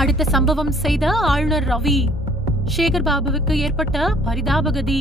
அடுத்த சம்பவம் செய்த ஆளுநர் ரவி. சேகர் பாபுவுக்கு ஏற்பட்ட பரிதாபகதி.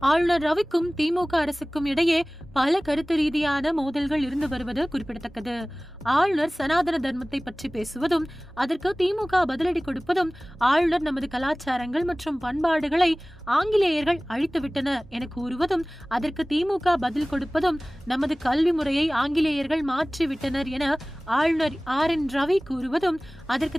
ஆளுநர் ரவிக்கும் திமுக அரசுக்கும் இடையே பல கருத்து ரீதியான மோதல்கள் இருந்து வருவது குறிப்பிடத்தக்கது. ஆளுநர் சனாதன தர்மத்தை பற்றி பேசுவதும் அதற்கு திமுக பதிலடி கொடுப்பதும் ஆளுநர் நமது கலாச்சாரங்கள் மற்றும் பண்பாடுகளை ஆங்கிலேயர்கள் அழித்துவிட்டனர் என கூறுவதும் அதற்கு திமுக பதில் கொடுப்பதும் நமது கல்வி முறையை ஆங்கிலேயர்கள் மாற்றிவிட்டனர் என ஆளுநர் ஆர் என் ரவி கூறுவதும் அதற்கு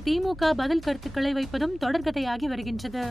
திமுக பதில் கருத்துக்களை வைப்பதும் தொடர்கதையாகி வருகின்றது.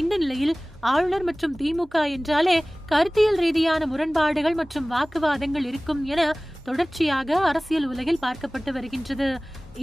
இந்த நிலையில் ஆளுநர் மற்றும் திமுக என்றாலே கருத்தியல் ரீதியான முரண்பாடுகள் மற்றும் வாக்குவாதங்கள் இருக்கும் என தொடர்ச்சியாக அரசியல் உலகில் பார்க்கப்பட்டு வருகின்றது.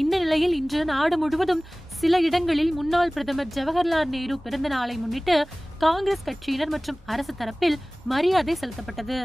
இந்த நிலையில் இன்று நாடு முழுவதும் சில இடங்களில் முன்னாள் பிரதமர் ஜவஹர்லால் நேரு பிறந்த நாளை முன்னிட்டு காங்கிரஸ் கட்சியினர் மற்றும் அரசு தரப்பில் மரியாதை செலுத்தப்பட்டது.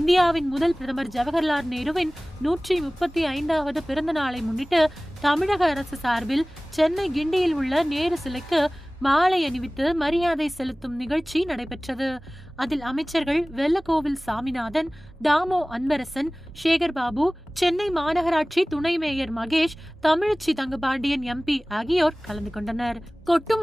இந்தியாவின் முதல் பிரதமர் ஜவஹர்லால் நேருவின் நூற்றி முப்பத்தி ஐந்தாவது பிறந்த நாளை முன்னிட்டு தமிழக அரசு சார்பில் சென்னை கிண்டியில் உள்ள நேரு சிலைக்கு மாலை அணிவித்து மரியாதை செலுத்தும் நிகழ்ச்சி நடைபெற்றது. அதில் அமைச்சர்கள் வெள்ளக்கோவில் சாமிநாதன் தாமோ அன்பரசன் சேகர் பாபு சென்னை மாநகராட்சி துணை மேயர் மகேஷ் தமிழச்சி தங்கபாண்டியன் எம்பி ஆகியோர் கலந்து கொண்டனர். கொட்டும்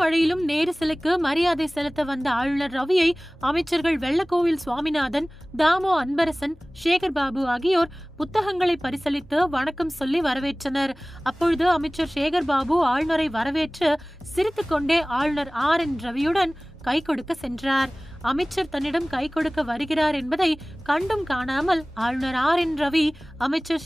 மழையிலும் நேரு சிலைக்கு மரியாதை செலுத்த வந்த ஆளுநர் ரவியை அமைச்சர்கள் வெள்ளக்கோவில் சுவாமிநாதன் தாமோ அன்பரசன் சேகர் பாபு ஆகியோர் புத்தகங்களை பரிசளித்து வணக்கம் சொல்லி வரவேற்றனர். அப்பொழுது அமைச்சர் சேகர் பாபு ஆளுநரை வரவேற்று சிரித்துக்கொண்டே ஆளுநர் ஆர் என் ரவியுடன் கை கொடுக்க சென்றார். அமைச்சர் தன்னிடம் கை கொடுக்க வருகிறார் என்பதை கண்டும் காணாமல் ஆளுநர் ஆர் என் ரவி அமைச்சர்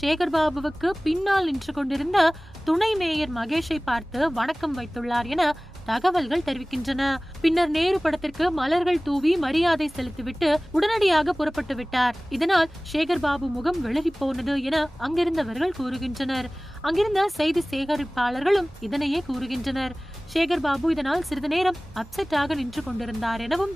சேகர்பாபுவுக்கு பின்னால் நின்று கொண்டிருந்த துணை மேயர் மகேஷை பார்த்து வணக்கம் வைத்துள்ளார் என தகவல்கள் தெரிவிக்கின்றன. பின்னர் நேரு படத்திற்கு மலர்கள் தூவி மரியாதை செலுத்திவிட்டு உடனடியாக புறப்பட்டு விட்டார். இதனால் சேகர் பாபு முகம் வெளிரி போனது என அங்கிருந்தவர்கள் கூறுகின்றனர். அங்கிருந்த செய்தி சேகரிப்பாளர்களும் இதனையே கூறுகின்றனர். சேகர் பாபு இதனால் சிறிது நேரம் அப்செட்டாக நின்று கொண்டிருந்தார் எனவும்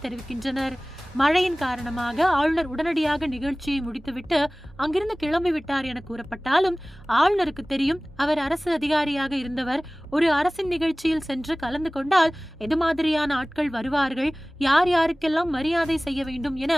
தெரிவிக்கின்றனர். வருகின்றனர் மழையின் காரணமாக ஆளுநர் உடனடியாக நிகழ்ச்சியை முடித்துவிட்டு அங்கிருந்து கிளம்பி விட்டார் என கூறப்பட்டாலும் ஆளுநருக்கு தெரியும் அவர் அரசு அதிகாரியாக இருந்தவர். ஒரு அரசின் நிகழ்ச்சியில் சென்று கலந்து கொண்டால் எது மாதிரியான ஆட்கள் வருவார்கள் யார் யாருக்கெல்லாம் மரியாதை செய்ய வேண்டும் என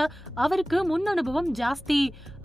அவருக்கு முன் அனுபவம் ஜாஸ்தி.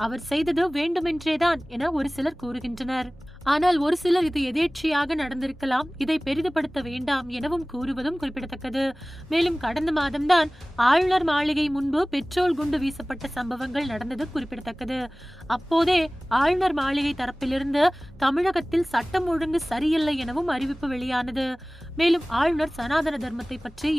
அவர் செய்தது வேண்டுமென்றேதான் என ஒரு சிலர் கூறுகின்றனர். ஆனால் ஒரு சிலர் இது எதேட்சையாக நடந்திருக்கலாம். இதை பெரிதுபடுத்த வேண்டாம் எனவும் கூறுவதும் குறிப்பிடத்தக்கது. மேலும் கடந்த மாதம்தான் ஆளுநர் மாளிகை முன்பு பெட்ரோல் குண்டு வீசப்பட்ட சம்பவங்கள் நடந்தது குறிப்பிடத்தக்கது. அப்போதே ஆளுநர் மாளிகை தரப்பிலிருந்து தமிழகத்தில் சட்டம் ஒழுங்கு சரியில்லை எனவும் அறிவிப்பு வெளியானது. மேலும் ஆளுநர் சனாதன தர்மத்தை பற்றி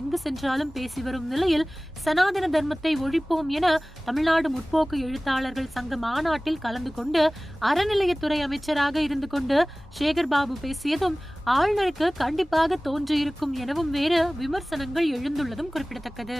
எங்கு சென்றாலும் பேசி வரும் நிலையில் சனாதன தர்மத்தை ஒழிப்போம் என தமிழ்நாடு முற்போக்கு எழுத்தாளர்கள் சங்க மாநாட்டில் கலந்து கொண்டு அறநிலையத்துறை அமைச்சராக இருந்து கொண்டு சேகர் பாபு பேசியதும் ஆளுநருக்கு கண்டிப்பாக தோன்றியிருக்கும் எனவும் வேறு விமர்சனங்கள் எழுந்துள்ளதும் குறிப்பிடத்தக்கது.